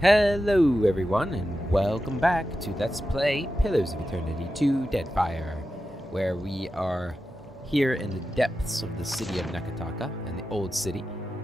Hello everyone and welcome back to Let's Play Pillars of Eternity 2 Deadfire, where we are here in the depths of the city of Neketaka, and the old city,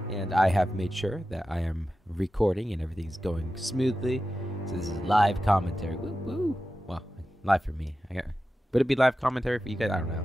and I have made sure that I am recording and everything's going smoothly, so this is live commentary. Woo woo! Well, live for me. I got, would it be live commentary for you guys? I don't know.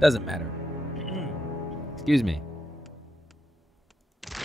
Doesn't matter. Excuse me.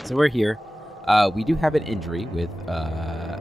So we're here. Uh, we do have an injury with uh,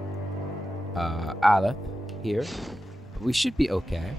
uh, Aleph here, but we should be okay.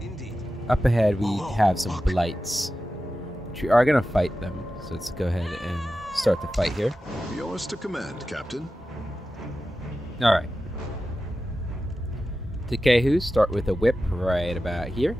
Indeed. Up ahead, we have some blights, which we are gonna fight them. So let's go ahead and start the fight here. Yours to command, Captain. All right. Tekehu, start with a whip right about here.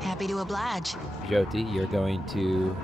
Happy to oblige. Jyoti, you're going to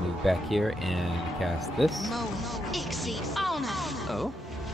move back here and cast this. Mo Ixie Ona. Oh?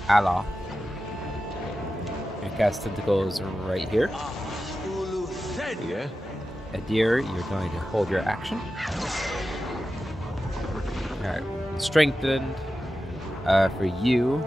Aloth. And cast tentacles right here. Yeah? Eder, you're going to hold your action. Alright, strengthened. Uh, for you,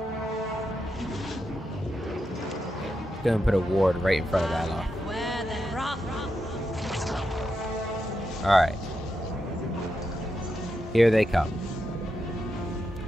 go and put a ward right in front of Aloth. Alright. Here they come.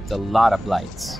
It's a lot of blights.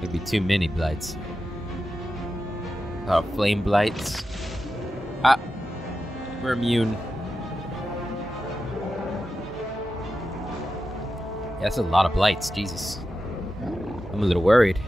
Maybe too many blights. Of flame blights. Ah, we're immune. Yeah, that's a lot of blights, Jesus. I'm a little worried.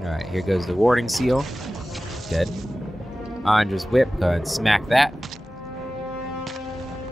Alright, here goes the warding seal. Good. Ondra's whip, go ahead and smack that.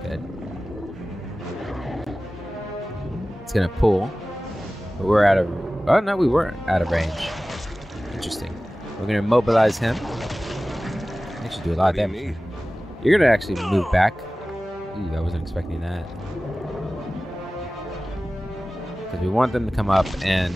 Good. It's gonna pull. But we're out of... Oh, no, we weren't out of range. Interesting. We're gonna mobilize him. Actually do a lot of damage. You're gonna actually move back. Ooh, I wasn't expecting that. Because we want them to come up and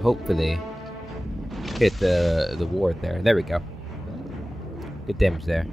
hopefully hit the the ward there. There we go. Good damage there.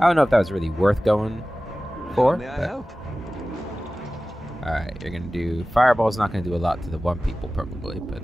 I don't know if that was really worth going for. May I help? Alright, you're gonna do fireball's not gonna do a lot to the one people probably, but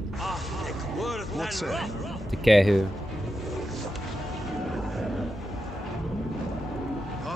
What's that? Tekehu.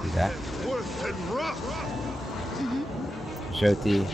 Do that. Jyoti.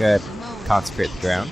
Good. Consecrate the ground.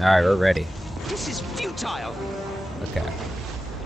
Alright, we're ready. This is futile! Okay.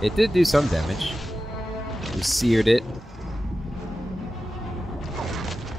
It did do some damage. We seared it.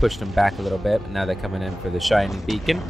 Pushed them back a little bit, but now they're coming in for the shining beacon.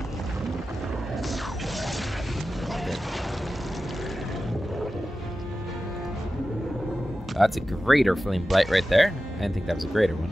That's a greater flame blight right there. I didn't think that was a greater one.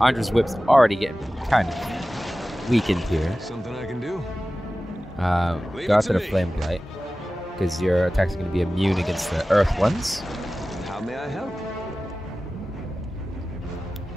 Ondra's whip's already getting kind of weakened here. Something I can do? Uh, Leave go it after to the flame blight because your attacks are going to be immune against the earth ones. How may I help?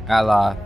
Aloth.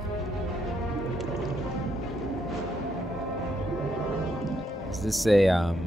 Is this a um?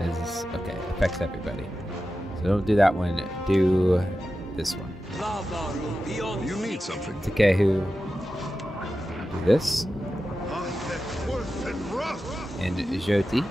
Is this okay? Affects everybody. So don't do that one. Do this one. You need something. Tekehu. Do this. And Jyoti.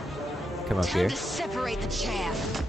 Come up Time here. separate the chaff.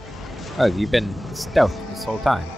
Oh, you've been stealth this whole time.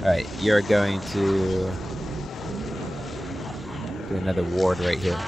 Alright, you're going to do another ward right here.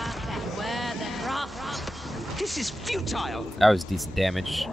This is futile! That was decent damage,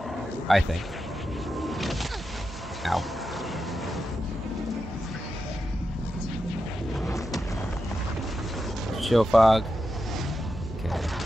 I think. Ow. Chill fog. Okay.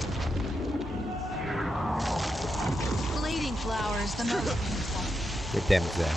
Bleeding flowers, the most painful. Good damage there.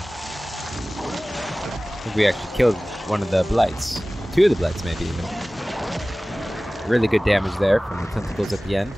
I think we actually killed one of the blights. Two of the blights, maybe even. Really good damage there from the tentacles at the end.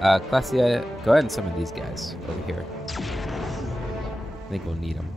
Uh, Classia, go ahead and summon these guys over here. I think we'll need them.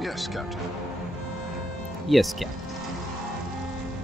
Yes, Captain. Yes, Captain.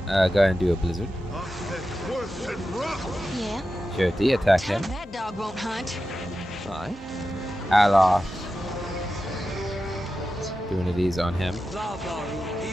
Uh, go ahead and do a blizzard. Yeah. Jyoti, attack him. That dog won't hunt. Aye. Aloth. Do one of these on him. Hmm? Lavaru.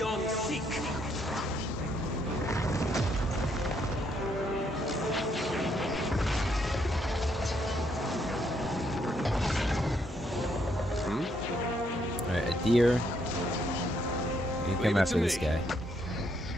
Alright, a deer. You can Leave come it after this guy.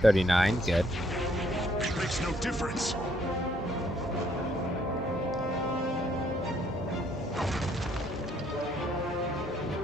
39, good. Makes no difference.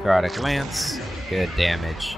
Necrotic Lance. Good damage.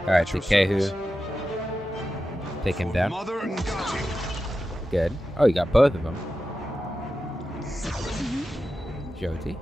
Alright, Your Take him down. Good. Oh, you got both of them. Jyoti.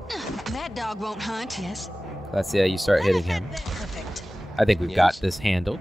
That dog won't hunt. Yes. Let's see how you start hitting him. Perfect. I think we've got this handled.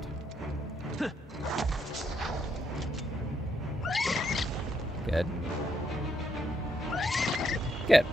Good.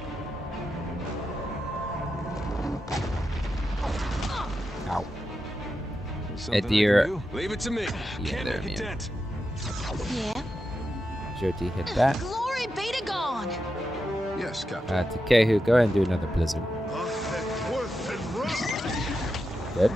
Ow. Something I deer- Leave it to me. Yeah, Can't they're make immune. Yeah. Jyoti hit that. Glory be to gone. Yes, Captain. Uh, Tekehu, go ahead and do another blizzard. Good.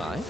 Aye.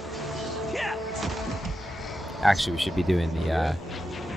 Actually, we should be doing the uh,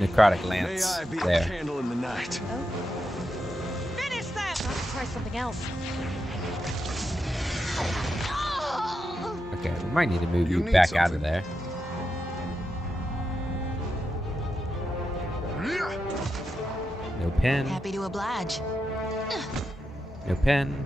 necrotic May lance I be a there. candle in the night. Oh. Finish that. Let's try something else. Okay, we might need to move You you, need back out of there. No pen. Happy to oblige. No pen.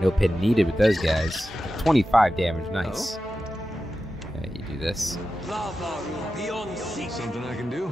No pin needed with those guys. 25 damage, nice. Oh. Okay, you do this. Lavaru beyond seek. Something I can do?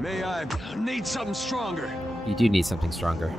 May I need something stronger? You do need something stronger.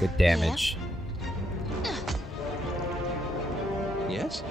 Good damage. Yes?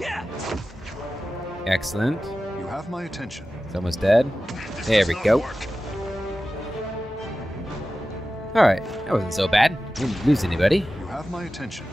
Yeah. Excellent. You have my attention. It's almost dead. There we go. work. Alright, that wasn't so bad. Didn't lose anybody. You have my attention.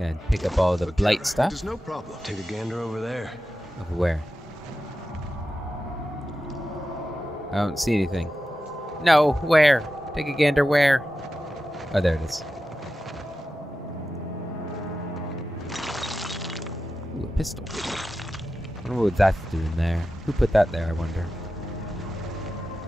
And pick up all the blight stuff. There's no problem. Take a gander over there. Over where? I don't see anything. No, where? Take a gander where? Oh, there it is. Ooh, a pistol. I wonder what that's doing there. Who put that there, I wonder?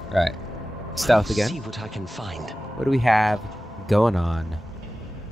Alright. Stealth See what I can find. What do we have going on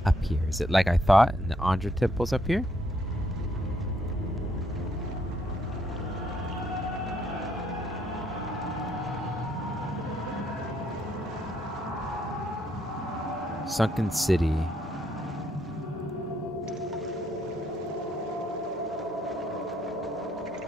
up here? Is it like I thought? And the Ondra temple's up here? Sunken City.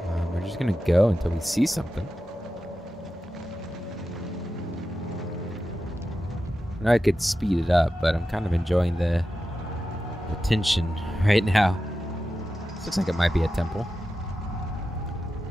Um, we're just gonna go until we see something. I I could speed it up, but I'm kind of enjoying the, the tension right now. This looks like it might be a temple.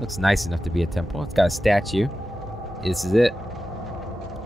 Looks nice enough to be a temple. It's got a statue. This is it.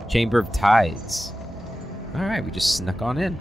Chamber of Tides. Alright, we just snuck on in.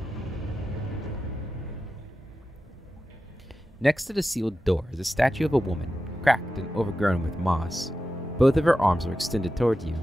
Next to the sealed door is a statue of a woman, cracked and overgrown with moss. Both of her arms are extended toward you,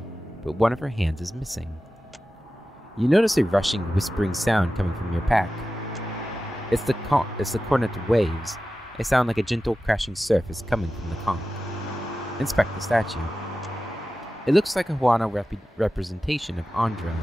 but one of her hands is missing. You notice a rushing, whispering sound coming from your pack. It's the con- it's the cornet of waves. A sound like a gentle crashing surf is coming from the conch. Inspect the statue. It looks like a Huana rep- representation of Ondra.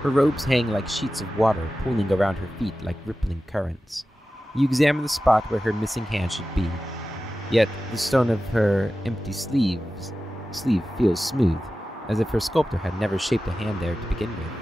Her robes hang like sheets of water pooling around her feet like rippling currents. You examine the spot where her missing hand should be. Yet the stone of her empty sleeves sleeve feels smooth, as if her sculptor had never shaped a hand there to begin with.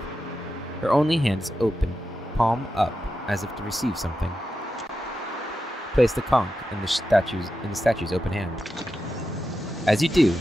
Her only hand is open, palm up, as if to receive something. Place the conch in the statue's in the statue's open hand. As you do,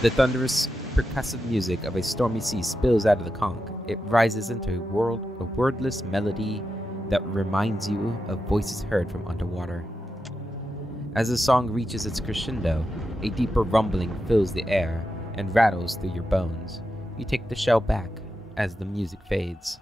the thunderous, percussive music of a stormy sea spills out of the conch. It rises into a world a wordless melody that reminds you of voices heard from underwater. As the song reaches its crescendo, a deeper rumbling fills the air and rattles through your bones. you take the shell back as the music fades.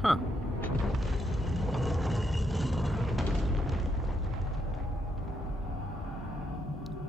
Huh.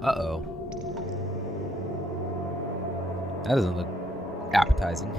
Uh-oh. That doesn't look appetizing.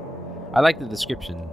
I like the description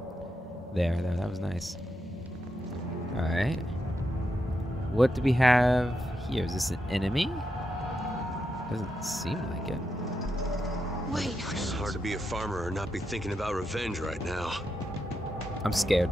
there, though. That was nice. Alright. What do we have here? Is this an enemy? Doesn't seem like it. Wait, It's hard to be a farmer and not be thinking about revenge right now. I'm scared.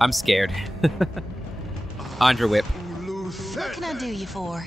I'm scared. Ondra Whip. what can I do you for?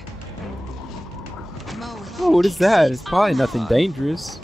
Moe, Oh, what is that? It's exceeds probably nothing dangerous.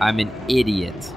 I'm an idiot.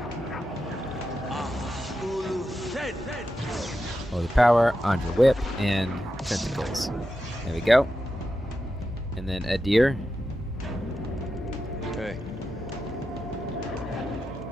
Ulu Sen. Holy power, Ondra Whip, and tentacles. There we go. And then a deer. Hey,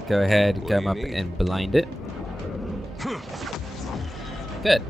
Go ahead, What come up you mean? and blind it. Good.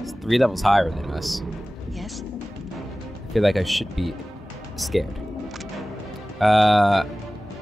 It's three levels higher than us. Yes. I feel like I should be scared. Uh,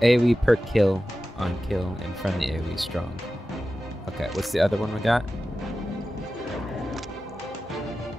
AoE per kill on kill and friendly AoE strong. Okay, what's the other one we got?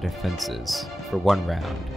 Defenses for one round.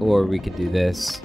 Or we could do this.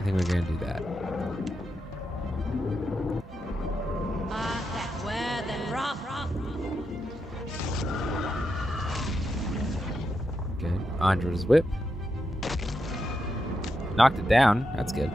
I think we're gonna do that. Good. Ondra's whip. Knocked it down. That's good.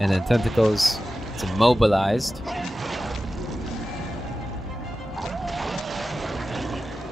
And then tentacles. It's immobilized.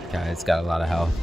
Okay, it's got a lot of health.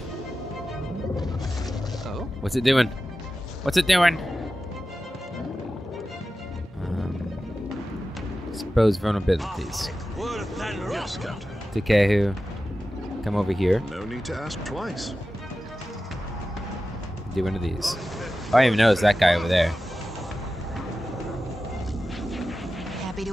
Oh? What's it doing? What's it doing? Um, expose vulnerabilities. Worse than Yes, rough. Captain. Tekehu, come over here. No need to ask twice. Do one of these. Oh, I didn't even notice that guy over there.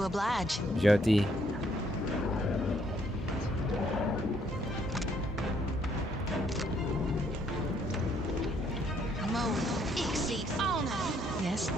To oblige. Jyoti. Moe, exceeds all now. Yes.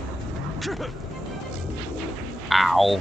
Ow.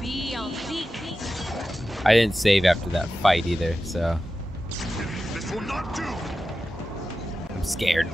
Be on seek. I didn't save after that fight either, so This will not do. I'm scared.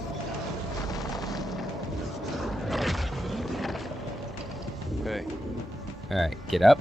Hey. Alright, get up.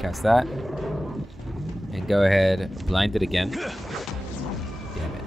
Cast that. And go ahead, blind it again. Damn it.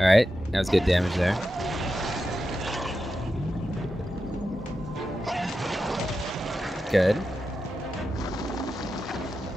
Alright, that was good damage there. Good.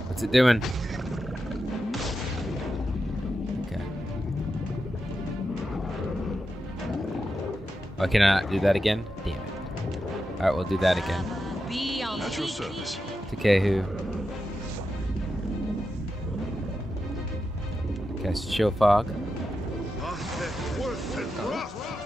What's it doing? Oh, can I not do that again? Damn it. Alright, we'll do that again. Be on At your seek. service. Cast Chill Fog.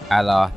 Aloth.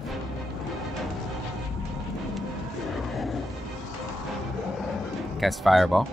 Cast Fireball.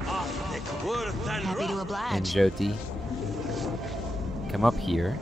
Happy to rough. And oblige. Jyoti. Come up here.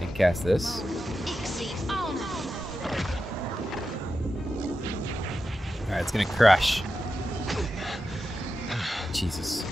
And cast this. Alright, it's gonna crush. Jesus.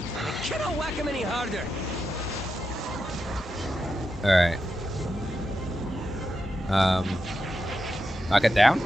Cannot whack him any harder. Alright. Um. Knock it down?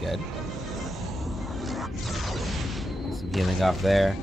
Good. Some healing off there.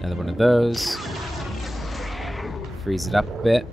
Another one of those. Freeze it up a bit.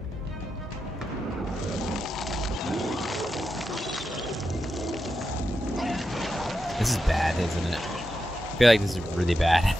Isn't it? I feel like this is really bad.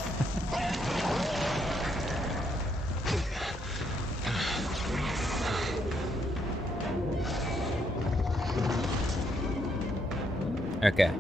okay.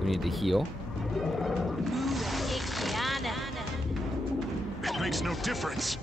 We need to heal. It makes no difference.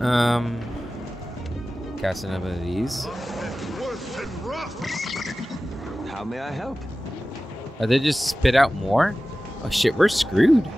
Um. Cast another of these. Worth and rough. How may I help? Are they just spit out more? Oh shit, we're screwed.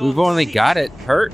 We've only got it hurt.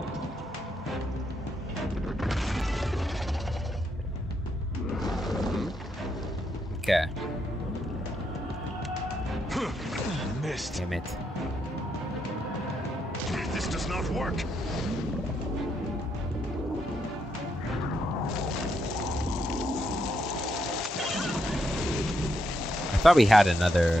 I thought we had another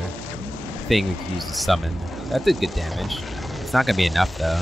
thing we could use to summon. That did good damage. It's not gonna be enough though.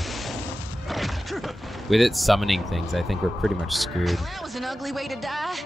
With it summoning things, I think we're pretty much screwed. That was an ugly way to die.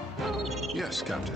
Yes, Captain.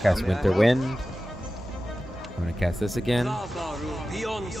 Cast Winter? Wind. I'm gonna cast this again. Lavaru, beyond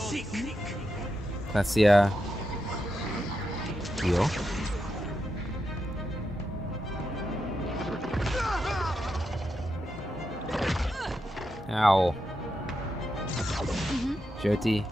seek. Clasia. Heal. Ow. Jyoti.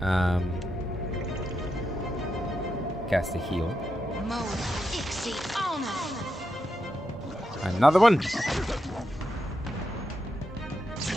Um. Cast a heal. Mode Ixie Honor. Another one. It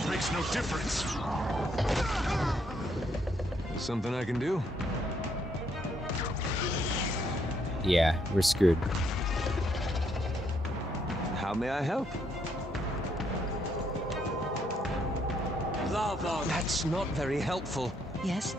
makes no difference. Something I can do? Yeah, we're screwed. How may I help? Lavaru. That's not very helpful. Yes.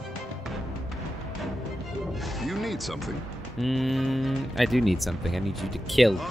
You need something. Mm, I do need something. I need you to kill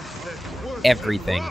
everything.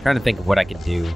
trying to think of what I could do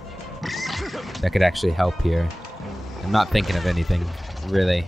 that could actually help here. I'm not thinking of anything, really.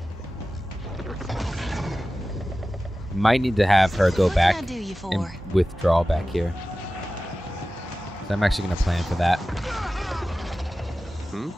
Might need to have her go back can I do you for? and withdraw back here. So I'm actually gonna plan for that. Hmm?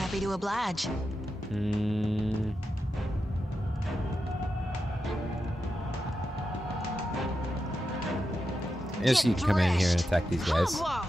Happy to oblige. Mm. I guess you can come in here and attack these guys.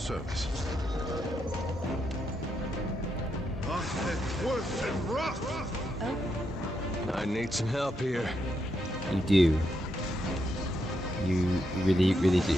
Service. Worth. I need some help here. You do. You really, really do.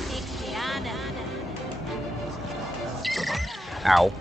Ow.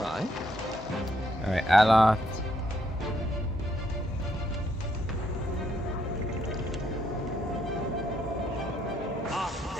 Right? Alright, Aloth.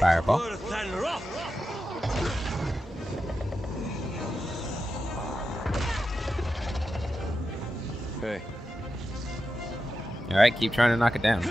Fireball. Earth and rough. Hey, Alright, keep trying to knock it down.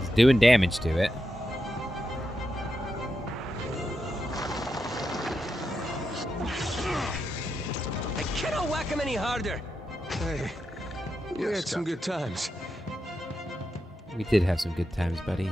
It's doing damage to it. I cannot whack him any harder. hey. We Yes, had some Captain. good times. We did have some good times, buddy.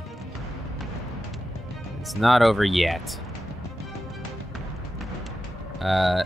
It's not over yet. Uh,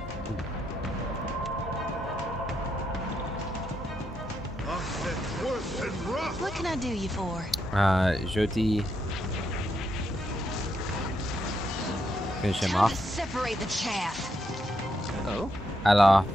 Worth and rough. What can I do you for? uh, Jyoti. Finish him Time off. separate the chaff. Oh? Aloth.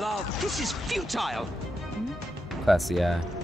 Love. This is futile! Clasia. Um,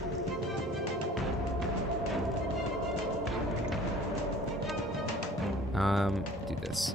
this.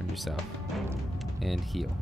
On yourself. And heal.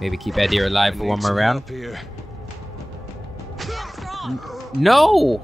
Maybe keep Eddie alive for one more round. No!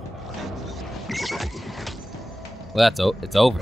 Well, that's o- it's over.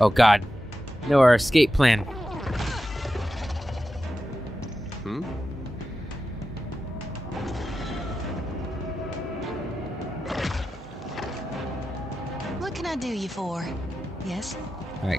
Oh God, no, our escape plan.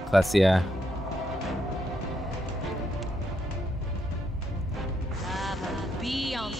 Klesia.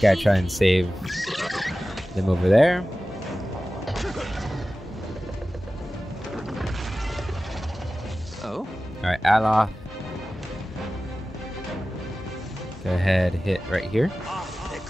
Gotta try and save them over there. Oh? Alright, Aloth. Go ahead, hit right here. Thick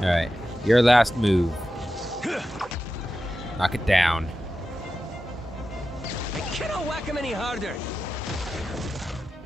worth and rough. Yeah? Alright, your last move. Knock it down. I cannot whack him any harder.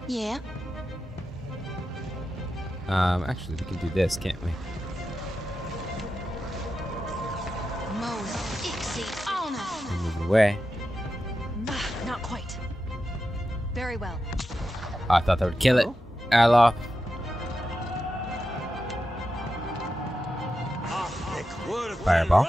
Yeah? Um, actually, we can do this, can't we? Mose, Ixie, Anna. And move away. Not quite. Very well. I thought that would kill it. Aloth. Fireball.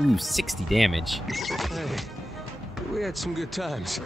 Ooh, 60 damage. Hey, we had some good times.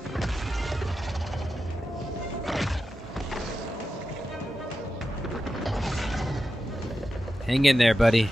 Hang in there, buddy.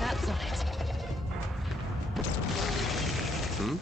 That's not it. Hmm?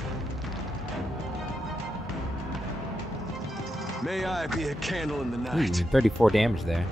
May I be a candle in the night. Ooh, night. 34 damage there.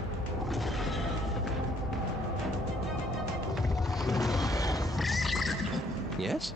Yes?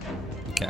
Okay.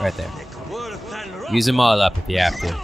Right there. Thick worth and rough. Use them all up if you have to.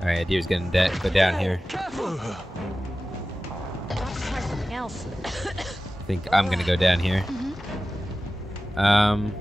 Alright, Eder's gonna go down here. I'll have to try something else. I think I'm gonna go down here. Um.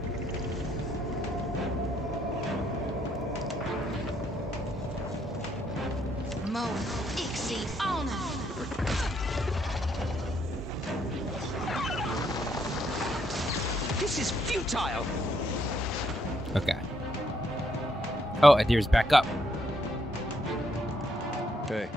Oh, Eder's back up. Okay.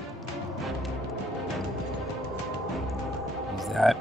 Use that.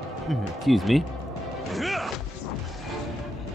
Excuse me.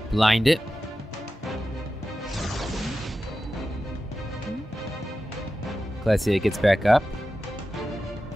Blind it. Klesia gets back up.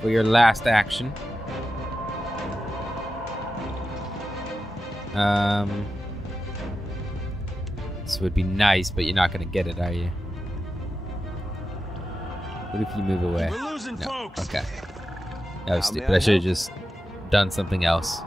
For your last action. Um. This would be nice, but you're not gonna get it, are you? What if you move away? we're losing No. folks. Okay. That was How stupid. I I should have just done something else.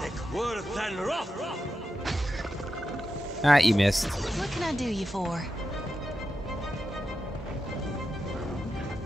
Thick worth and rough. Ah, you missed. What can I do you for?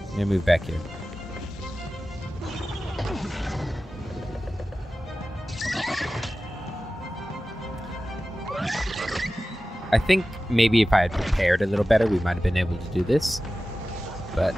I'm gonna move back here. I think maybe if I had prepared a little better, we might have been able to do this. But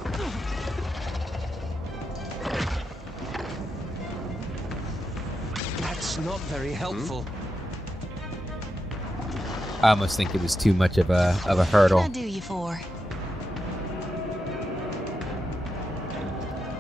That's not very helpful. Hmm? I almost think it was too much of a of a What can hurdle. I do you for?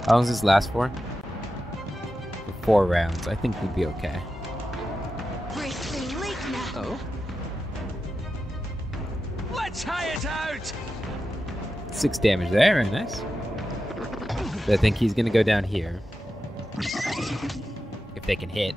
How long does this last for? For four rounds. I think we'd be okay. Six damage there, very nice. So I think he's gonna go down here. If they can hit.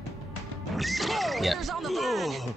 Yep. There's on the line.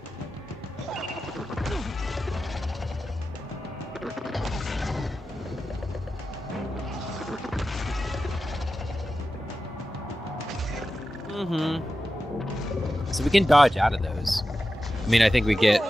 Mm-hmm. So we can dodge out of those. I mean, I think we get,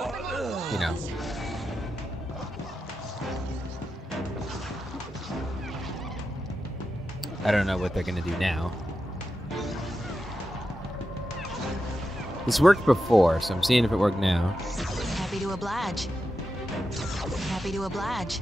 you know. I don't know what they're gonna do now. This worked before, so I'm seeing if it worked now. Happy to oblige. Happy to oblige.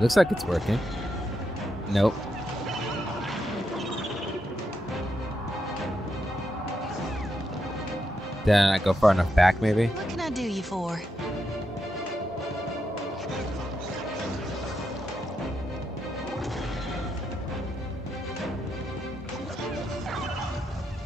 Looks like it's working. Nope. Did I not go far enough back, maybe? What can I do you for?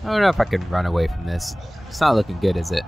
I don't know if I can run away from this. It's not looking good, is it?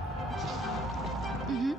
Mm-hmm.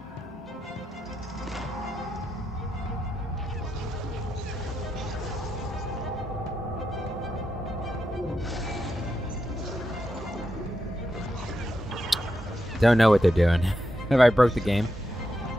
Don't know what they're doing. Have I broke the game?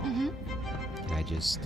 Mm-hmm. I just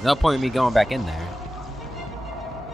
There's no point in me going back in there.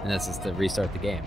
Unless it's to restart the game.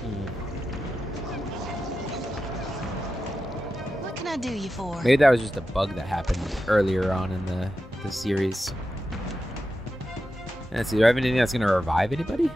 Hmm. What can I do you for? Maybe that was just a bug that happened earlier on in the, the series. Let's see, do I have anything that's gonna revive anybody?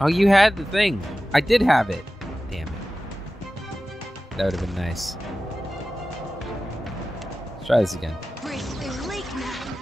Oh, you had the thing. I did have it. Damn it. That would have been nice. Let's try this again. Break the leak now.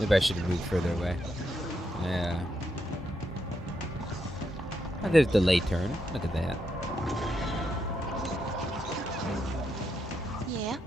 Maybe I should have moved further away. Yeah. Oh, there's delay turn. Look at that. Yeah.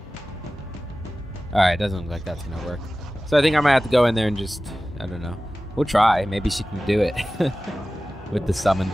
Alright, doesn't look like that's gonna work. So I think I might have to go in there and just, I don't know. We'll try. Maybe she can do it with the summon.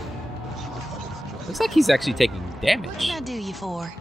Looks like he's actually taking damage. What can I do you for?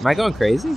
Am I going crazy?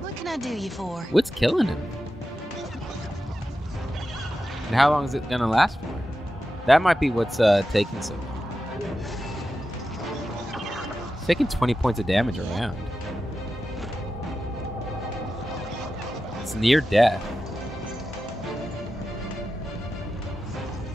What can I do you for? What's killing him? And how long is it gonna last for? That might be what's uh, taking so long. It's taking 20 points of damage around. It's near death.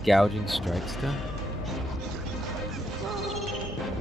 Gouging strike still?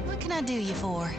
What can I do you for?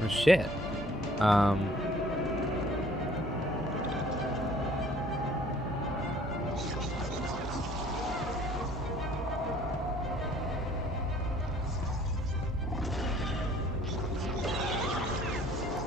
Oh shit. Um.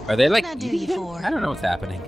Are they like I do you for? I don't know what's happening.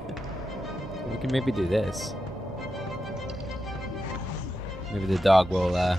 Can maybe do this. Maybe the dog will, uh,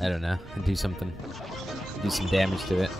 I don't know, do something, do some damage to it.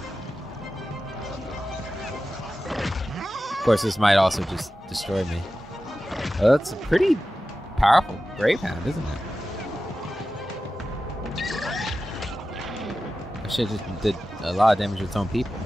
Of course, this might also just destroy me. That's a pretty powerful Brave Hound, isn't it? That shit just did a lot of damage to its own people.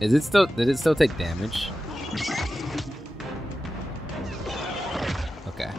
Is it still? Did it still take damage? Okay.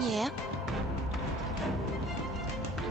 Yeah.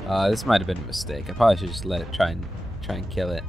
Uh, this might have been a mistake. I probably should just let it try and try and kill it.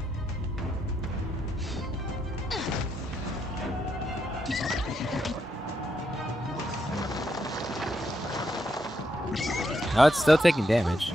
No, it's still taking damage.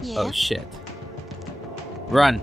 Yeah. Oh shit. Run.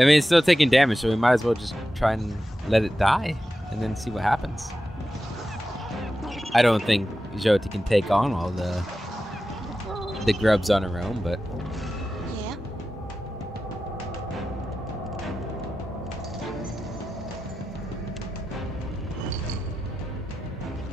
I mean, it's still taking damage, so we might as well just try and let it die and then see what happens. I don't think Jyoti can take on all the the grubs on her own, but yeah.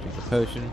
drink a potion.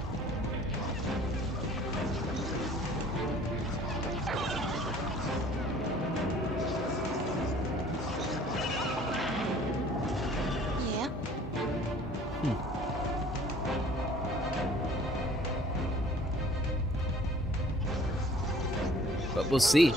We'll see.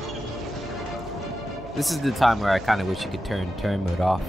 This is the time where I kind of wish you could turn turn mode off.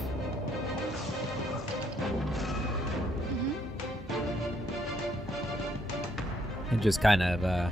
And just kind of uh,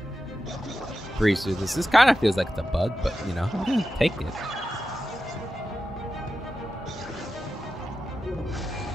breeze through this. This kind of feels like it's a bug, but you know, I'm gonna take it.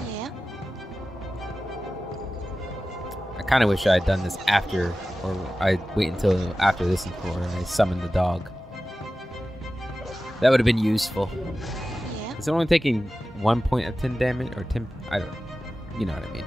Yeah. I kind of wish I had done this after, or I wait until after this before I summon the dog. That would have been useful. Yeah. Is it only taking one point of 10 damage or 10? I don't You know what I mean.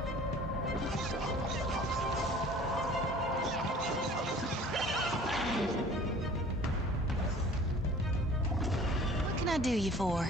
What can I do you for?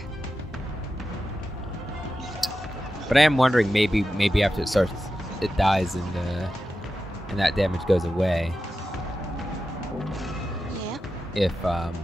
But I am wondering maybe maybe after it starts it dies and uh, and that damage goes away if um,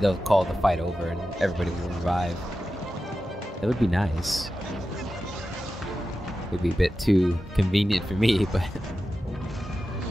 they'll call the fight over and everybody will revive. That would be nice. It would be a bit too convenient for me, but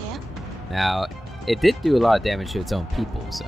Yeah. now it did do a lot of damage to its own people, so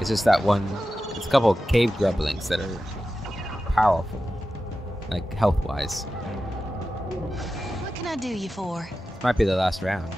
it's just that one. It's a couple of cave grubblings that are powerful, like health wise. What can I do you for? Might be the last round.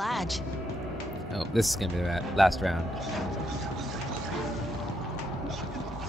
Oblige. Oh, this is gonna be the last round.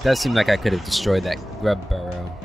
Does seem like I could have destroyed that grub burrow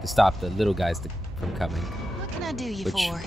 to stop the little guys to, from coming. What can I do you Which- for?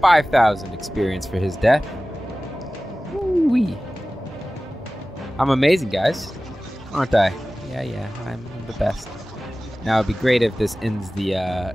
5,000 experience for his death. Woo-wee. I'm amazing, guys. Aren't I? Yeah, yeah, I'm the best. Now, it'd be great if this ends the uh,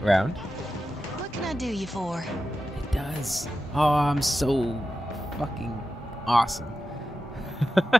round. What can I do you for? Oh, I'm so fucking awesome.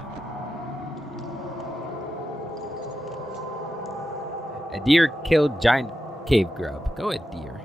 Eder killed giant cave grub. Go ahead, deer.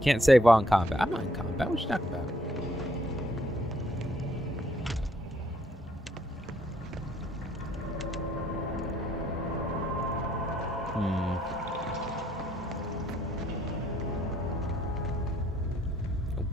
Can't save while in combat. I'm not in combat. What you talking about?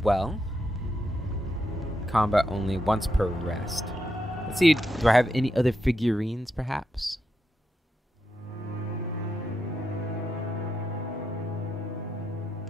Well, combat only once per rest. Let's see, do I have any other figurines, perhaps?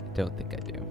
I don't think I do.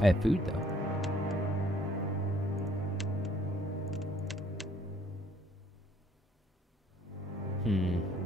I have food, though. Hmm.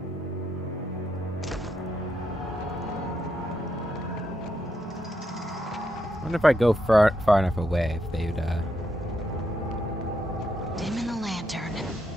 Wonder if I go far far enough away if they would uh Dim in the lantern.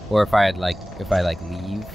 or if I had like if I like leave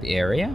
the area.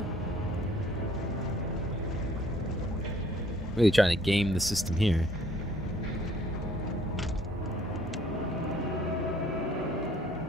Really trying to game the system here.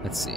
Let's see.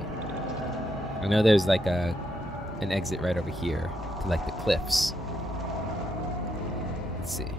I know there's like a an exit right over here to like the cliffs. Let's see.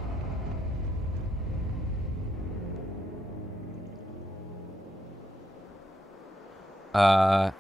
Uh,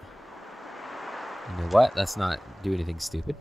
you know what? Let's not do anything stupid.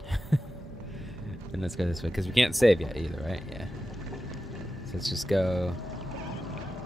and let's go this way because we can't save yet either, right? Yeah. So let's just go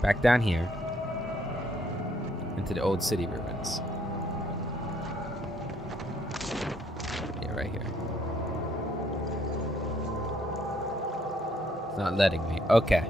back down here into the old city ruins. Yeah, right here. It's not letting me. Okay.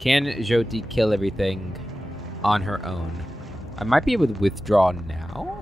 Can Jyoti kill everything on her own? I might be able to withdraw now?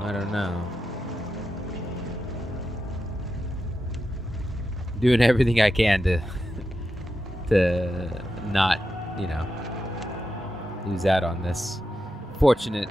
I don't know. Doing everything I can to to not, you know, lose out on this fortunate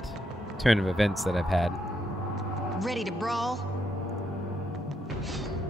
turn of events that I've had. Ready to brawl?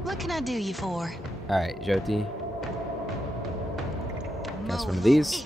What can I do you for? Alright, Jyoti. Guess one of these.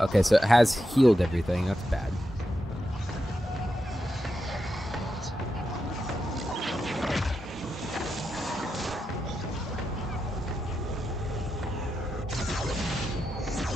Okay, so it has healed everything. That's bad.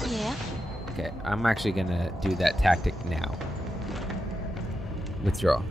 Yeah. Okay, I'm actually gonna do that tactic now. Withdraw.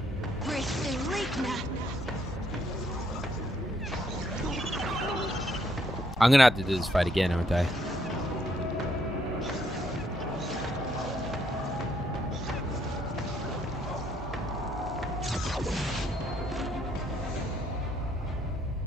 I'm gonna have to do this fight again, aren't I?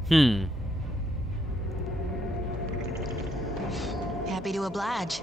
Hmm. Happy to oblige.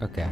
Okay.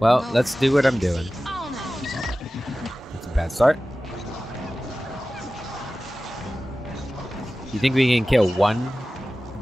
Well, let's do what I'm doing start. You think we can kill one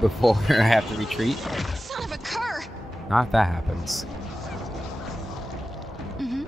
before I have to retreat? Son of a cur! Not if that happens. Mm -hmm.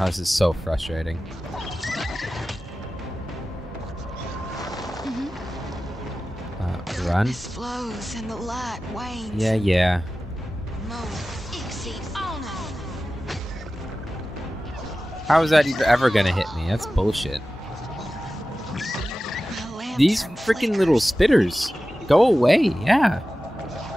Oh, this is so frustrating. Mm-hmm. Uh, run. This flows and the light wanes. Yeah, yeah. How is that ever gonna hit me? That's bullshit. These freaking little spitters. Go away, yeah.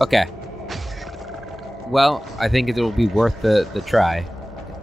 Okay. Well, I think it'll be worth the, the try.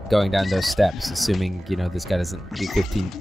Going down those steps, assuming, you know, this guy doesn't do 15.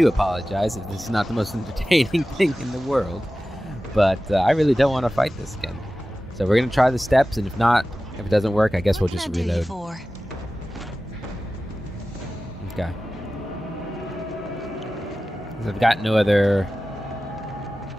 Do apologize if this is not the most entertaining thing in the world, but uh, I really don't want to fight this again. So we're gonna try the steps, and if not, if it doesn't work, I guess we'll just can I do you reload. Okay. I've got no other.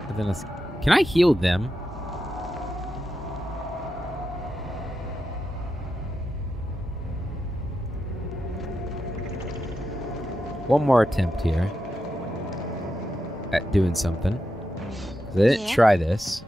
other than a s- Can I heal them? One more attempt here at doing something. I didn't Yeah. try this.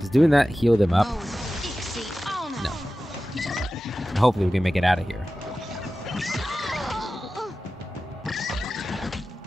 Does doing that heal them up? Oh, Exceed honor. Oh, no. Hopefully we can make it out of here.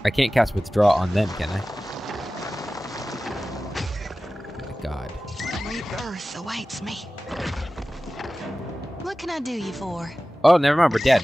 I can't cast withdraw on them, can I? Oh my god. Rebirth awaits me. What can I do you for? Oh, never mind, we're dead.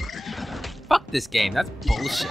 Fuck this game, that's bullshit.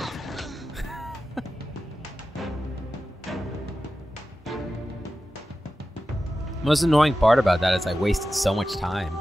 Most annoying part about that is I wasted so much time.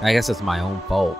I guess it's my own fault.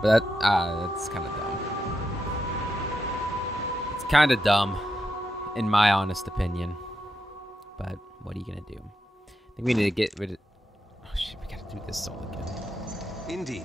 But that, ah, that's kind of dumb. It's kind of dumb, in my honest opinion. But what are you gonna do? I think we need to get rid of. Oh shit, we gotta do this all again. Indeed.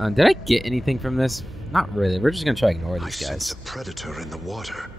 Um, did I get anything from this? Not really. We're just gonna try to ignore I these sense guys. a predator in the water.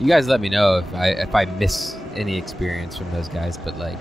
You guys let me know if I if I miss any experience from those guys, but like,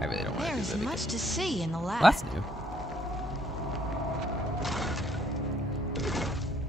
I really don't want to do There's that again. much to see in the light. Well, that's new.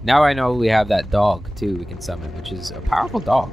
Now I know we have that dog too. We can summon, which is a powerful dog.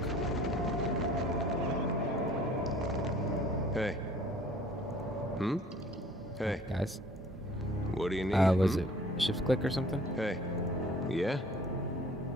Hey. Hmm? Hey, Guys, what do you need? uh, was hmm? it shift click or something? Hey. Yeah?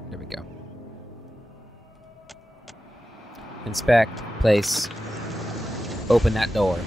There we go. Inspect, place, open that door.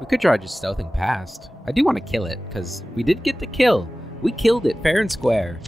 We could try just stealthing past. I do want to kill it, because we did get the kill. We killed it fair and square.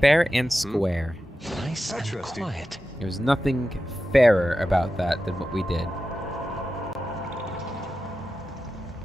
Fair and hmm. square. Nice and quiet. There was nothing fairer about that than what we did.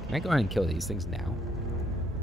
Can I go ahead and kill these things now?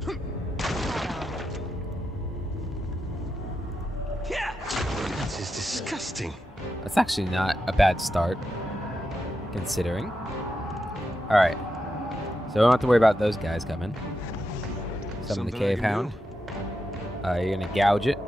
That is disgusting. That's actually not a bad start, considering. Alright. So we don't have to worry about those guys coming. Summon the Something I cave hound. Uh, you're gonna gouge it.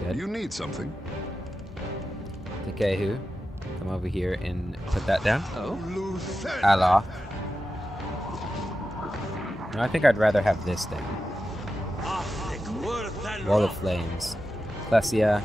Good. You need something. Tekehu, come over here and put that down. Oh. Allah. No, I think I'd rather have this down. Thick Wall of. Flames. Klesia.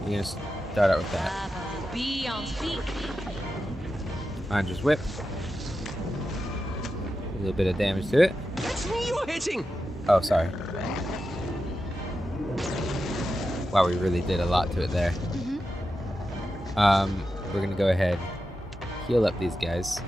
You're gonna start out with that. Lava, be on speak. Ondra's Whip. A little bit of damage to it. That's me you're hitting. Oh, sorry. Wow, we really did a lot to it there. Um, we're gonna go ahead, heal up these guys.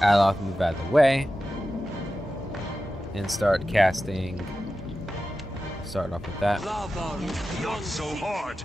Aloth move out of the way. And start casting. Starting off with that. Not so hard.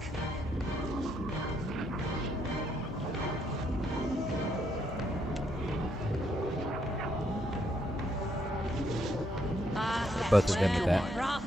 Both of them with that.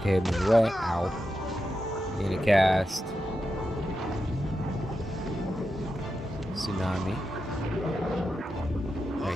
Okay, move away. Ow. Need to cast. Tsunami.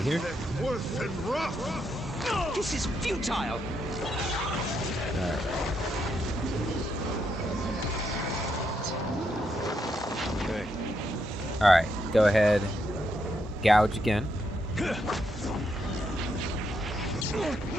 Right here. Worth and rough. This is futile. Alright. Hey. Alright, go ahead. Gouge again.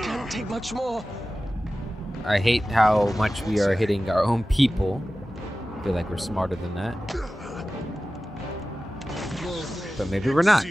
Can't take much more. I hate how much we are hitting our own people. I feel like we're smarter than that. But maybe we're not.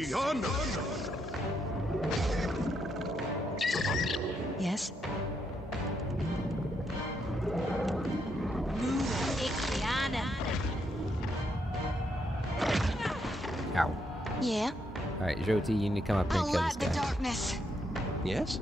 Ow. Yeah? Alright, Joti, you need to come up here and kill like this the darkness. Yes?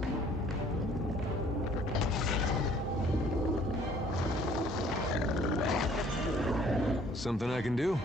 Something I can do?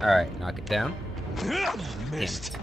Alright, knock it down. Missed.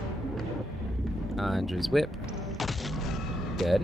Ondra's whip. Good.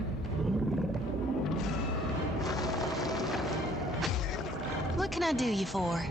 What can I do you for?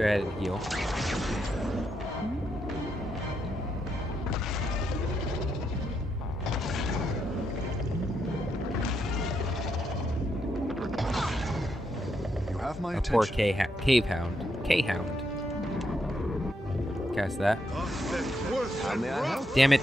Go ahead and heal. You have my A poor. K ha- cave hound. K hound. Cast that. How may I help? Damn it.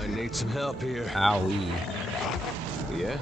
I need some help here. Owie. Yeah?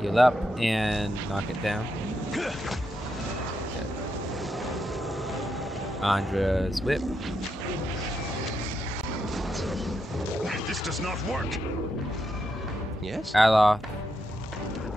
Heal up and knock it down. Good. Ondra's whip. This does not work. Yes? Aloth.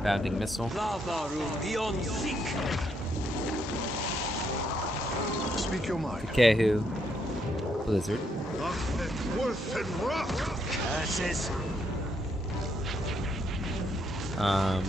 Bounding missile. Lava room beyond seek. Speak your mind. Kehu. Blizzard. Worth and rough. Curses. Um.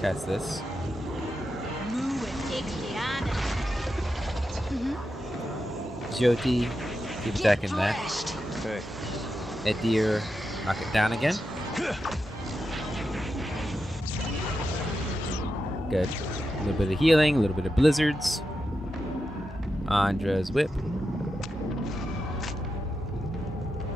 Cast this. Jyoti, keep Get attacking that. thrashed. Hey. Eder, knock it down again. Good. A little bit of healing, a little bit of blizzards. Ondra's whip.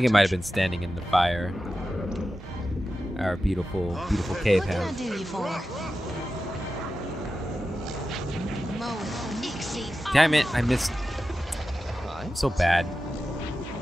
Think it might have been standing in the fire. Our beautiful, beautiful cave What can hound. do you for? Mo, Ixie, Damn it, I missed. I'm so bad.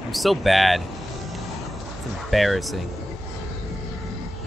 I'm so bad. It's embarrassing.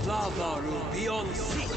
Lava room beyond seek.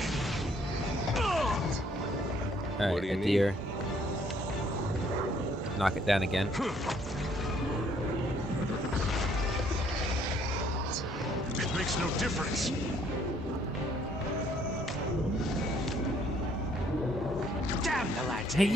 Alright, What a deer. Knock it down again. no difference. Damn the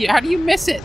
how do you miss it?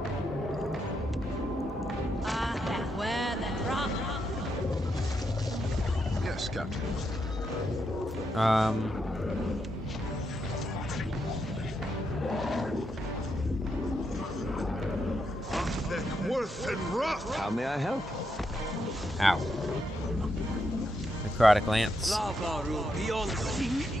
Necrotic lance. Lava room beyond seek.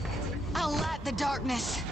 I like the darkness.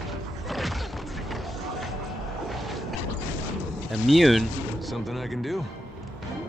Immune. Something I can do?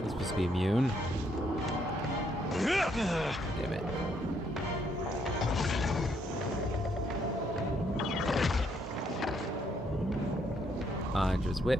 It's supposed to be immune. Damn it. Ondra's whip.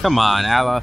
Come on, Ala.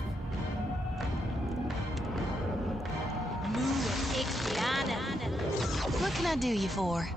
you for?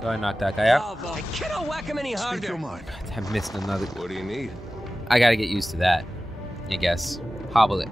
Go and knock that guy out. I cannot whack him any harder. Speak your mind. I missed another. What do you need? I gotta get used to that. I guess. Hobble it.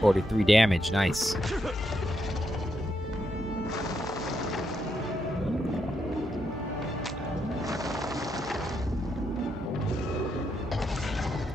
43 damage. Nice.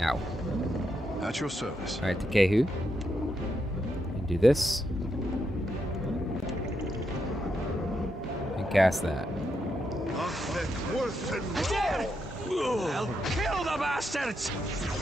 Ow. At your service. All right, Tekehu do this. And cast that. Nothing worse than Dead! I'll kill the bastards!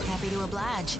Happy to oblige.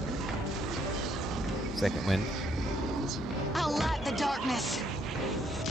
Second wind. I'll light the darkness.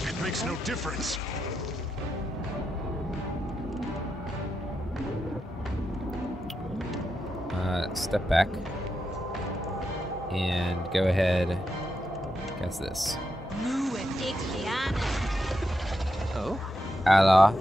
It makes no difference. Uh, step back. And go ahead. Cast this. Move it. Ixiana. Oh? Allah.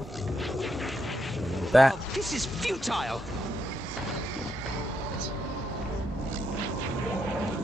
That. Oh, this is futile!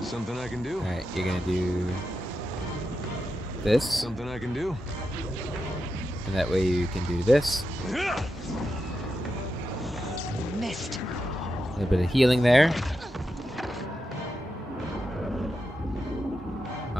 Something I can do. Alright, you're gonna do this. Something I can do. And that way you can do this. Missed. A little bit of healing there.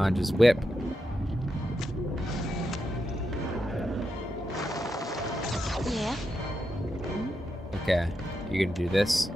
On just whip. Yeah. Okay. You're gonna do this.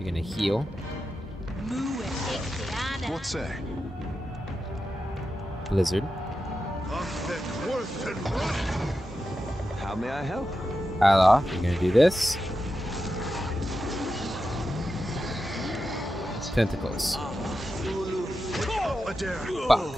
You're gonna heal. What's it. Ixiana. What say? Blizzard. Nothing worse than rot. How may I help? Allah. You're gonna do this. Tentacles. Eder. Fuck.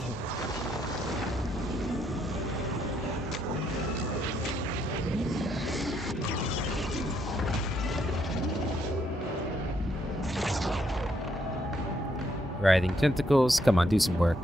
Writhing tentacles. Come on, do some work.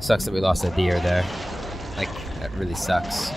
Sucks that we lost Eder there. Like, that really sucks.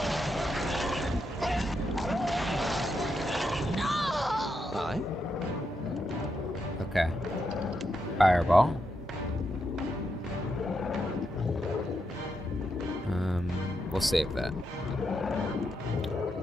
Save that.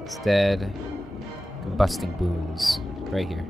Instead, combusting boons. Right here.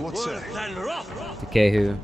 What say? Worse than! Tekehu.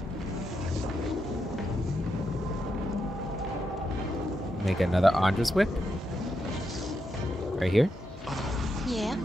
Make another Ondra's whip. Right here. Yeah.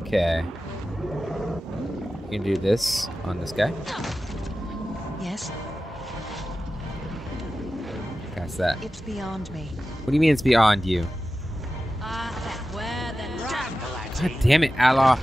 Okay. You can do this on this guy. Yes. Cast that. It's beyond me. What do you mean it's beyond you? Ah, where. Damn the! God damn it, Allah.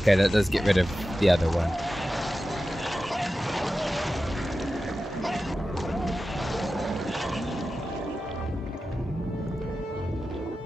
Okay, that does get rid of the other one.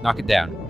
Knock it down.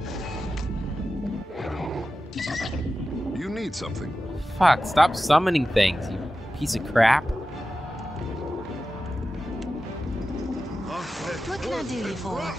You need something. Fuck, stop summoning things, you piece of crap. What can I do you for? rot.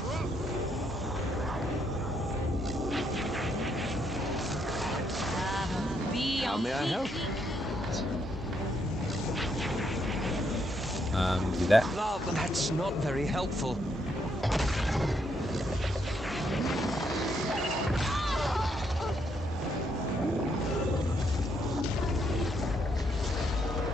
Be on may I help? Um, do that. Love, that's not very helpful.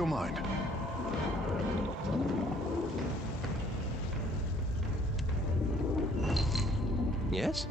Your mind. Yes?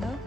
No?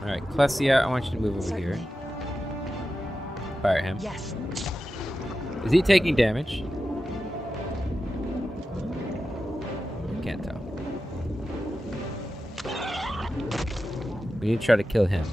Alright, Klesia, I want you to move over here. Certainly. Fire him. Yes. Is he taking damage? I can't tell. We need to try to kill him.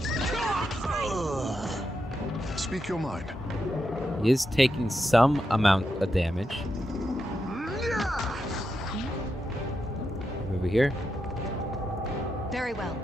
Speak Speak your mind. He is taking some amount of damage. Over here. Very well.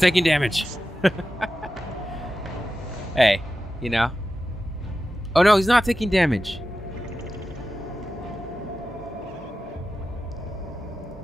Taking damage. hey, you know. Oh no, he's not taking damage.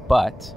But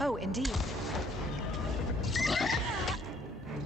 oh, indeed.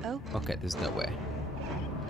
Oh, okay, there's no way.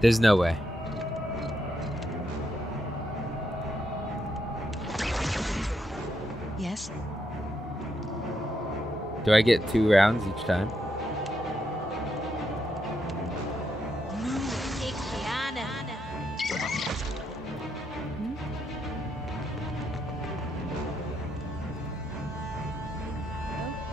There's no way. Do I get two rounds each time?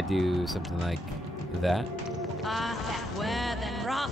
I do something like that? Ah, that were then rock.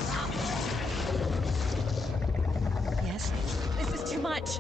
yes. This is too much.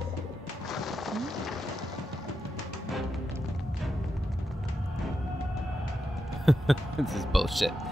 this is bullshit.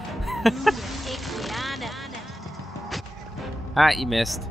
Ah, you missed.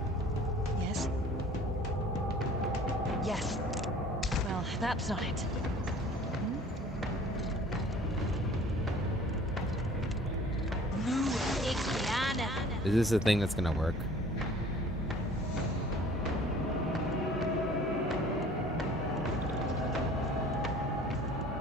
This a thing that's gonna work?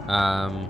Um.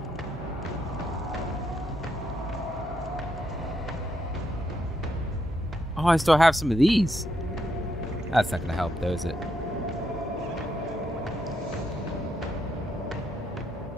Oh, I still have some of these. That's not gonna help, though, is it?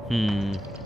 Hmm.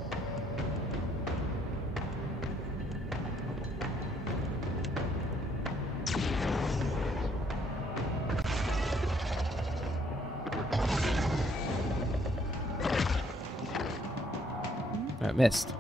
Missed.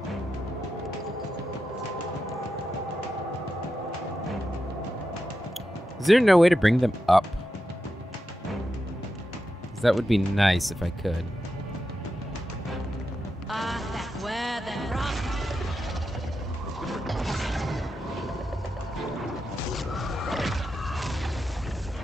Is there no way to bring them up? that would be nice if I could.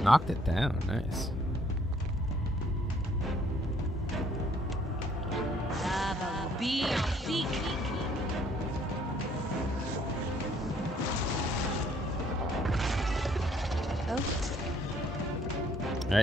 Knocked it down. Nice.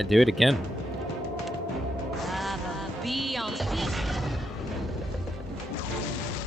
Do it again. Lava will be on seek.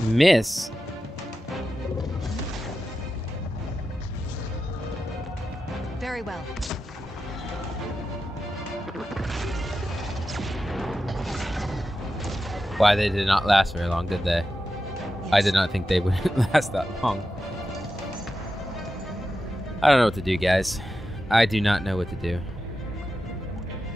Miss. very well. Why they did not last very long, did they? I did not think they would last that long. I don't know what to do, guys. I do not know what to do.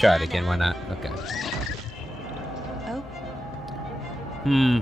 Try it again, why not? Okay. Oh, Hmm.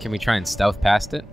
Can we try and stealth past it?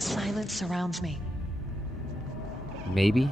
silence surrounds me. Maybe?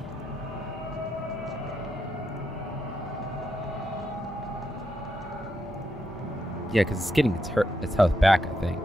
Yeah, because it's getting its, hurt, its health back, I think.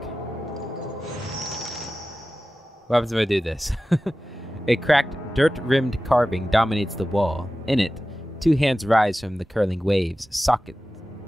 What happens if I do this? A cracked, dirt-rimmed carving dominates the wall. In it, two hands rise from the curling waves. Socket,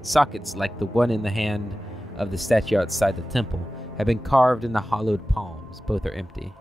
sockets like the one in the hand of the statue outside the temple have been carved in the hollowed palms. Both are empty.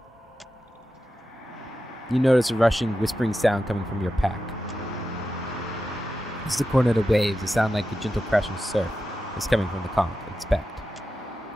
you notice a rushing, whispering sound coming from your pack. It's the cornet of the waves, a sound like a gentle crashing surf is coming from the conch. Inspect.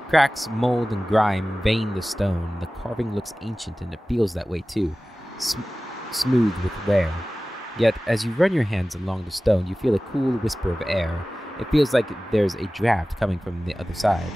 Cracks, mold, and grime vein the stone. The carving looks ancient and it feels that way too. Sm- smooth with wear. Yet, as you run your hands along the stone, you feel a cool whisper of air. It feels like there's a draft coming from the other side.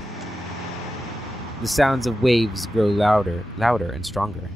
The sounds of waves grow louder, louder and stronger.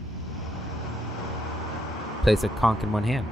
Place a conch in one hand.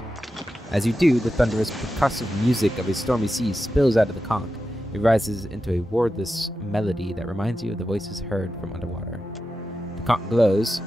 As you do, the thunderous percussive music of a stormy sea spills out of the conch. It rises into a wordless melody that reminds you of the voices heard from underwater. The conch glows.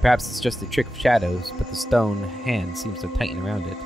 Perhaps it's just a trick of shadows, but the stone hand seems to tighten around it.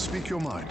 Speak your mind.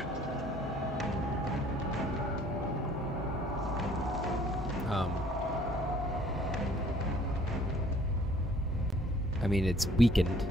Mean, it's weakened.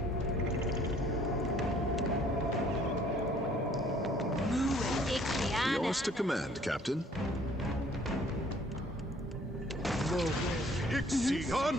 Ixiana. Yours to command, Captain. Ixion!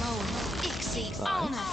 Mo, Ixie, Ona.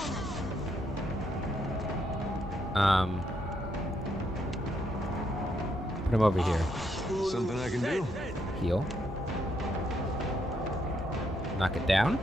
Um, put him over here. Something I can do? Heal. Knock it down.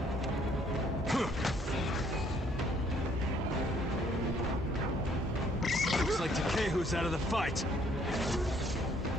Looks like Tekehu's out of the fight.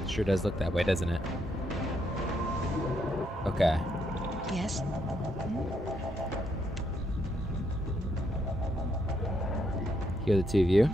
Sure does look that way, doesn't it? Okay. Yes? Heal the two of you.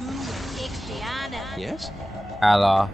Yes? Allah.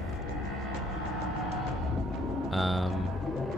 Um,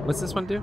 what's this one do?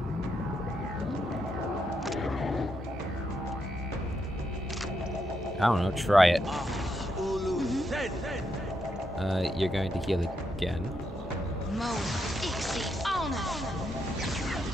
I don't know. Try it. Uh, you're going to heal again. Mo, Ixie,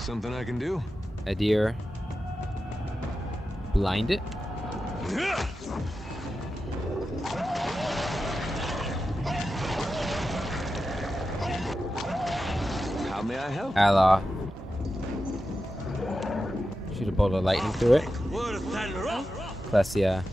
Something I can do? Eder. Blind it. How may I help? Allah. Shoot a bolt of lightning through it. Klesia.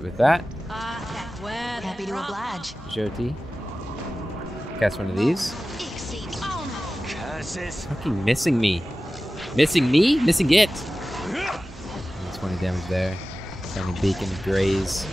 Hit with that. That. Happy to oblige. Jyoti. Cast one of these. Curses. Fucking missing me. Missing me? Missing it. 20 damage there. Tiny beacon graze.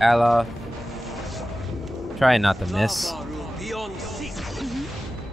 Allah. Try not to miss.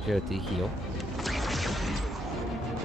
Jyoti heal.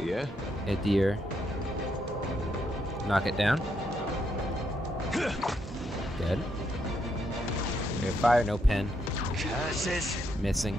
Yeah? Eder. Knock it down. Good. We have fire, no pen. Curses. Missing.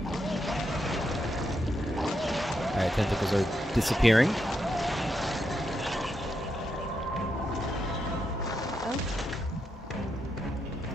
Alright, tentacles are disappearing.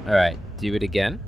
Alright, do it again.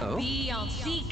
Oh? Be on seek.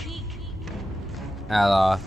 Allah.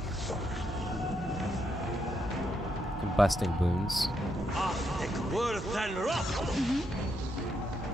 Combusting wounds. Like worse than rock.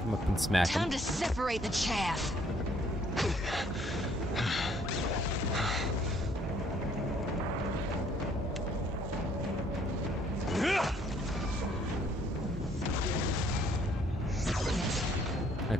Come up and smack Time to separate the chaff.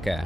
Okay.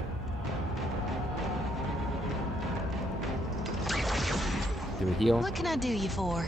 Do a heal. What can I do you for?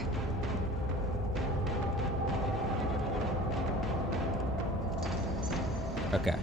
Okay.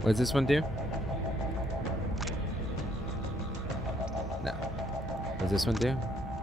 What does this one do? No. What does this one do?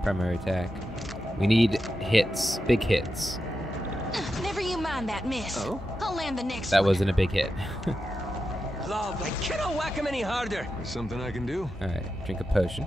Primary attack. We need hits. Big hits. Never you mind that miss. Oh? I'll land the next That one. wasn't a big hit. Love, I cannot whack him any harder. Something I can do? Alright, drink a potion.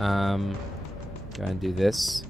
Um, go ahead and do this.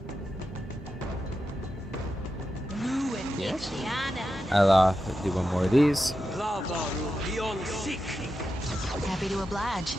Yes? Ixiana. I'll uh, do one more of these. Lavaru beyond seek. Happy to oblige.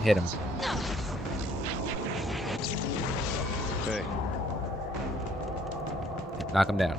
Hit him. Hey, Knock him down.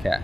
Okay.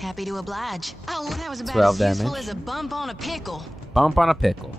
Happy to oblige. Oh, that was about 12 as useful as a bump on a pickle. Bump on a pickle.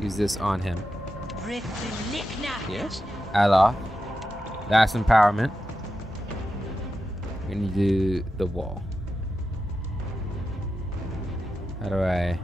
Use this on him. Yes? Allah. That's empowerment. We're gonna do the wall. How do I?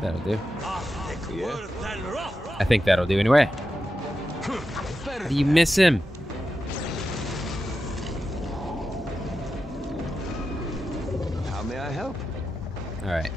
That'll do. Yeah. I think that'll do anyway. How do you miss him? How may I help? All right.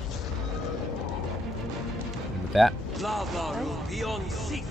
And with that, Lavaru beyond seek.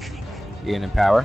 you're gonna empower.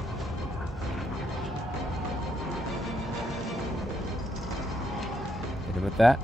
Hit him with that.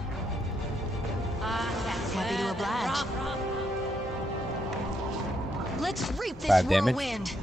Five damage. whirlwind.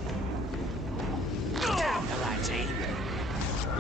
Damn the lads, eh?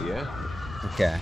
Yeah. Okay.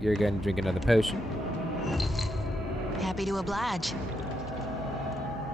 You're going to drink another potion. Happy to oblige.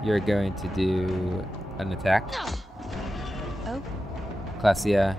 You're going to do an attack. Oh, Classia,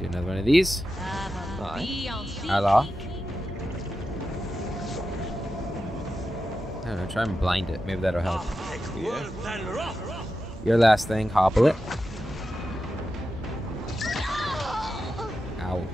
do another one of these. Beyond. Allah. I don't know, try and blind it. Maybe that'll help. Yeah. Your last thing, hobble it. Ow.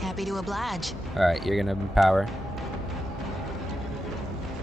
happy to oblige. Alright, you're gonna empower.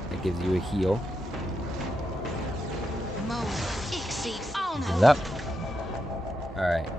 That gives you a heal. Mo, Heal up. Alright.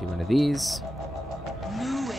Do one of these.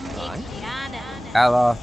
Ixiana. Allah.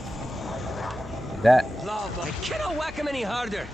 Do that. Lava. I cannot whack him any harder.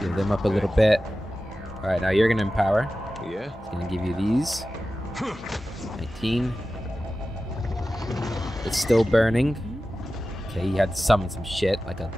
Give them up a little bit. Alright, now you're gonna empower. Yeah. It's gonna give you these. 19. It's still burning. Okay, he had to summon some shit like a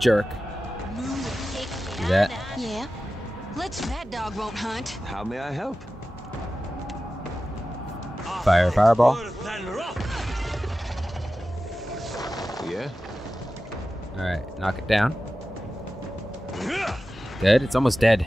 jerk. Do that. Yeah. Let's that dog won't hunt. How may I help? Fire fireball. Yeah. Alright, knock it down. Dead? it's almost dead.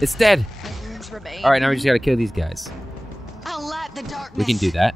It's dead! Alright, now we just gotta kill these guys. I'll light the darkness. We can do that,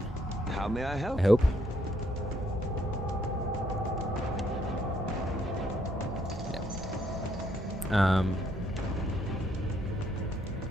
How may I help? I hope. Yeah. Um.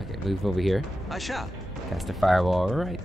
Okay, move over here. I shall. Cast a firewall right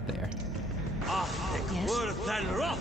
there. Yes.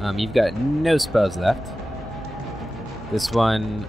Um, you've got no spells left. This one,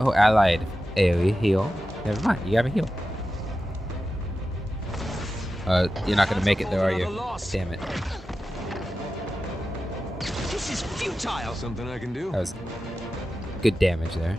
oh, allied AoE heal. Never mind, you have a heal. Uh, you're not gonna make it though, are you? Damn it. This is futile. Something I can do? That was good damage there.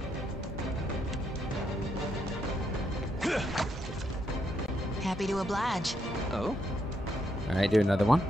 Happy to oblige. Oh. All right, do another one.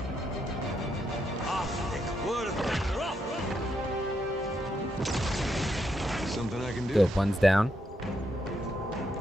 Something I can do? Good, one's down.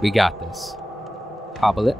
We got this. Hobble it.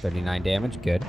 39 damage, good.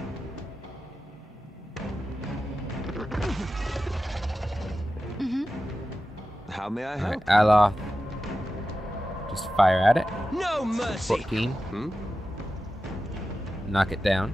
How may I help? right, Allah. Just fire at it. No mercy. 14. Hmm? Knock it down.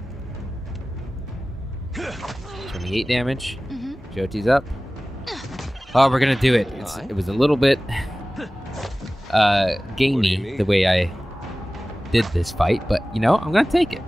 28 damage. Joti's up. Oh, we're gonna do it. It's, it was a little bit uh, gamey the way I did this fight, but you know, I'm gonna take it.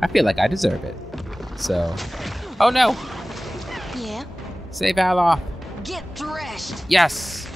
I feel like I deserve it. So, oh no! Yeah. Save Allah! Get threshed. Yes!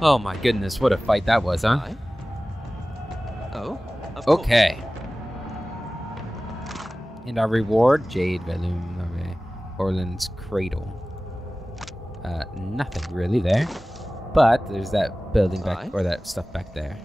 Oh my goodness, what a fight that was, huh? I? Oh. Of course. Okay. And our reward, Jade Velum Orland's Cradle. Uh, nothing really there. But there's that building back, Aye. or that stuff back there.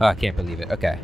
Oh, I can't believe it. Okay.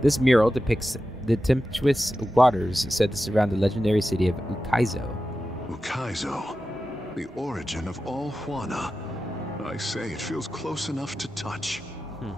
This mural depicts the tempestuous waters said to surround the legendary city of Ukaizo. Ukaizo. The origin of all Huana. I say it feels close enough to touch. Hmm.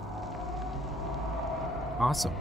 Awesome.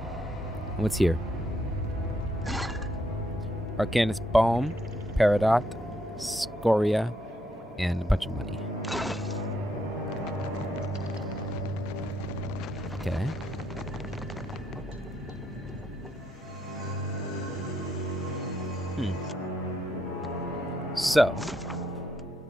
What's here? Arcanus Balm, Peridot, Scoria, and a bunch of money. Okay. Hmm. So,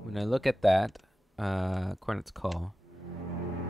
when I look at that, uh, Cornet's Call.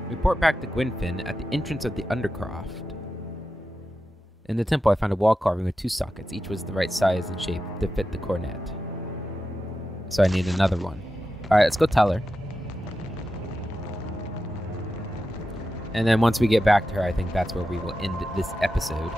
Report back to Gwynfin at the entrance of the Undercroft. In the temple, I found a wall carving with two sockets. Each was the right size and shape to fit the cornet. So I need another one. Alright, let's go tell her. And then once we get back to her, I think that's where we will end this episode.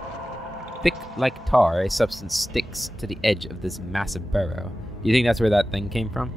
Thick like tar, a substance sticks to the edge of this massive burrow. You think that's where that thing came from?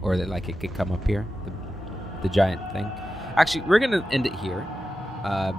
Or that like it could come up here? The, the giant thing? Actually, we're gonna end it here. Uh,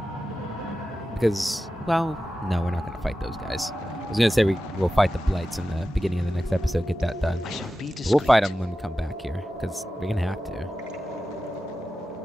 because, well, no, we're not gonna fight those guys. I was gonna say we, we'll fight the blights in the beginning of the next episode, get that done. I shall be discreet. We'll fight them when we come back here, because we're gonna have to.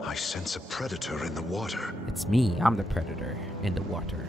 I sense a predator in the water. It's me. I'm the predator in the water.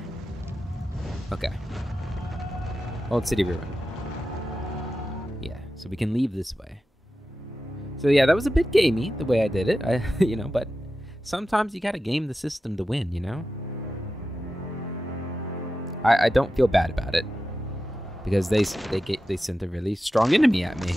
Okay. Old city ruin. Yeah, so we can leave this way. So yeah, that was a bit gamey the way I did it. I, you know, but sometimes you gotta game the system to win. You know. I, I don't feel bad about it because they they get they sent a really strong enemy at me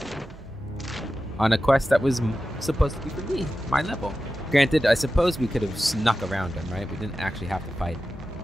on a quest that was supposed to be for me, my level. Granted, I suppose we could have snuck around him, right? We didn't actually have to fight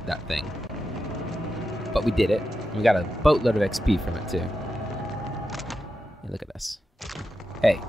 that thing. But we did it. We got a boatload of XP from it, too. Hey, look at this. Hey,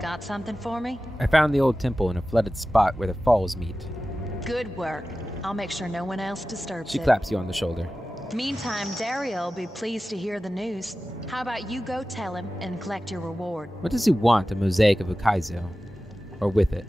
Got something for me? I found the old temple in a flooded spot where the falls meet. Good work. I'll make sure no one else disturbs She it. claps you on the shoulder. Meantime, Dario will be pleased to hear the news. How about you go tell him and collect your reward? What does he want a mosaic of Ukaizo? Or with it?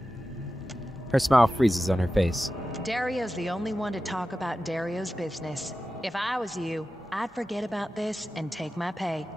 Her smile freezes on her face. Dario's the only one to talk about Dario's business. If I was you, I'd forget about this and take my pay.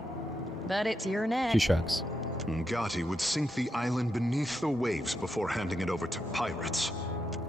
But it's your neck. She shrugs. Ngati would sink the island beneath the waves before handing it over to pirates.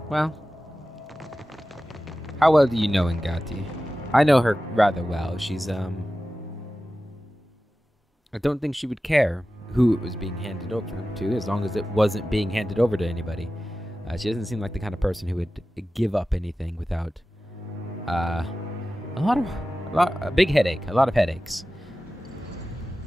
Well, how well do you know Ngati? I know her rather well. She's, um. I don't think she would care who it was being handed over to as long as it wasn't being handed over to anybody. Uh, she doesn't seem like the kind of person who would give up anything without uh, a lot of a, lot, a big headache, a lot of headaches.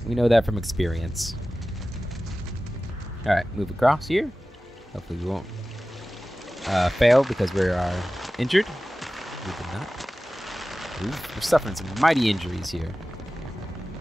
We know that from experience. All right, move across here. Hopefully we won't uh, fail because we are injured. We did not. We're suffering some mighty injuries here.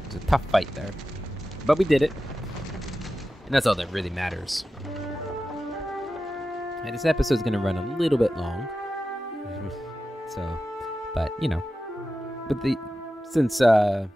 It's a tough fight there, but we did it, and that's all that really matters. And this episode's gonna run a little bit long, so, but you know, but the since uh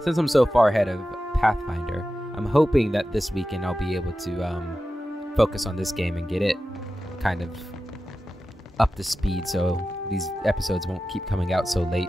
since I'm so far ahead of Pathfinder, I'm hoping that this weekend I'll be able to um, focus on this game and get it kind of up to speed, so these episodes won't keep coming out so late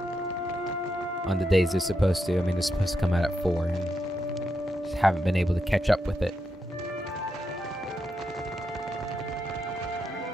on the days they're supposed to. I mean, they're supposed to come out at four, and just haven't been able to catch up with it.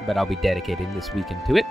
But I'll be dedicating this weekend to it.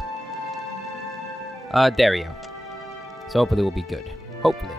Uh, Dario. So hopefully we'll be good. Hopefully.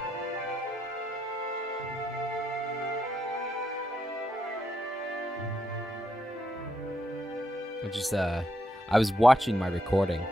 I just, uh, I was watching my recording.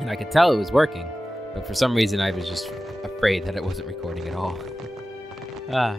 And I could tell it was working. But for some reason, I was just afraid that it wasn't recording at all. ah,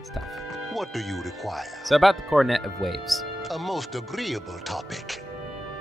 it's tough. What do you require? So about the Coronet of Waves. A most agreeable topic.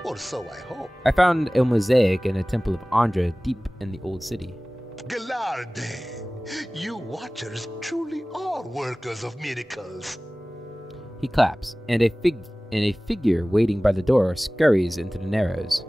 Or so I hope. I found a mosaic in a temple of Ondra deep in the old city. Galarde, you watchers truly are workers of miracles. He claps, and a fig and a figure waiting by the door scurries into the narrows.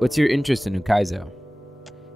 What's your interest in Ukaizo?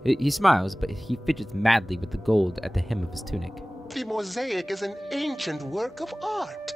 He smiles, but he fidgets madly with the gold at the hem of his tunic. The mosaic is an ancient work of art.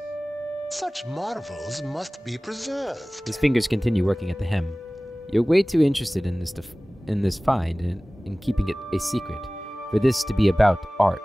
Such marvels must be preserved. His fingers continue working at the hem. You're way too interested in this def- in this find and in keeping it a secret, for this to be about art.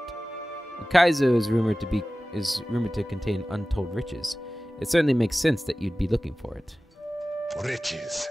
Kaizo is rumored to be is rumored to contain untold riches. It certainly makes sense that you'd be looking for it. Riches.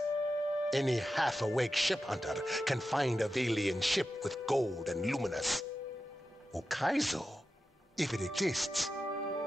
Any half-awake ship hunter can find a Vailian ship with gold and luminous. Ukaizo, if it exists,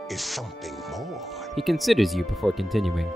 is something more. He considers you before continuing.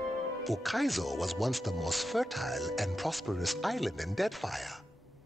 Ukaizo was once the most fertile and prosperous island in Deadfire,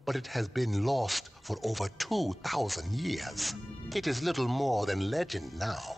but it has been lost for over 2,000 years. It is little more than legend now,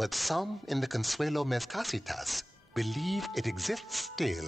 but some in the Consuelo Mezcasitas believe it exists still.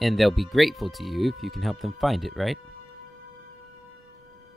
And they'll be grateful to you if you can help them find it, right?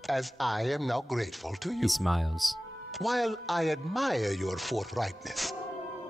As I am now grateful to you. He smiles. While I admire your forthrightness,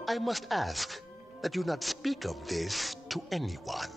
I must ask that you not speak of this to anyone,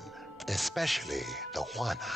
especially the Huana.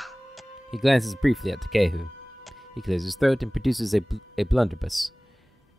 He glances briefly at Tekehu. He clears his throat and produces a, bl- a blunderbuss.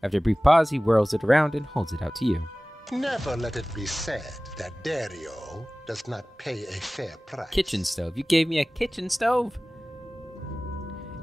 After a brief pause, he whirls it around and holds it out to you. Never let it be said that Dario does not pay a fair price. Kitchen stove. You gave me a kitchen stove?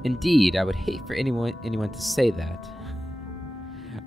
Indeed, I would hate for anyone anyone to say that.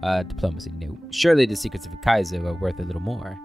Uh, diplomacy, no. Surely the secrets of Kaizo are worth a little more.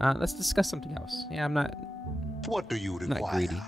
Uh, let's discuss something else. Yeah, I'm not. What do you require? Not greedy.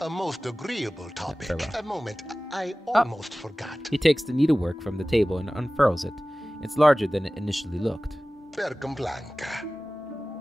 A most agreeable topic. A moment, I ah. almost forgot. He takes the needlework from the table and unfurls it. It's larger than it initially looked. Bergam Blanca.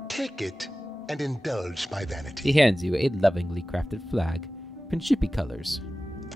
Take it and indulge my vanity. He hands you a lovingly crafted flag, Principi colors.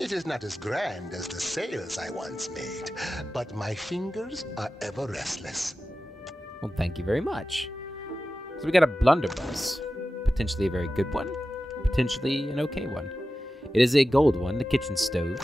It is not as grand as the sails I once made, but my fingers are ever restless. Well, thank you very much. So we got a blunderbuss, potentially a very good one, potentially an okay one. It is a gold one, the kitchen stove.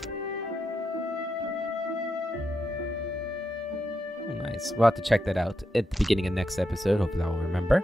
Oh, nice. We'll have to check that out at the beginning of next episode. Hopefully, I'll remember.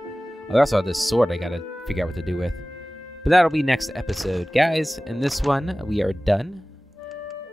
I also have this sword I gotta figure out what to do with. But that'll be next episode, guys. In this one, we are done.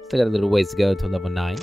Still got a little ways to go until level 9.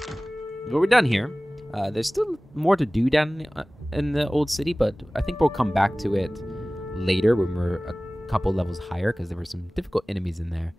But we're done here. Uh, there's still more to do down uh, in the old city, but I think we'll come back to it later when we're a couple levels higher because there were some difficult enemies in there.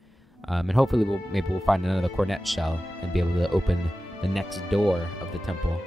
Um, and hopefully, we'll maybe we'll find another cornet shell and be able to open the next door of the temple.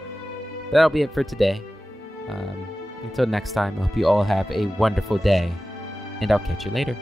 But that'll be it for today. Um, until next time, I hope you all have a wonderful day, and I'll catch you later.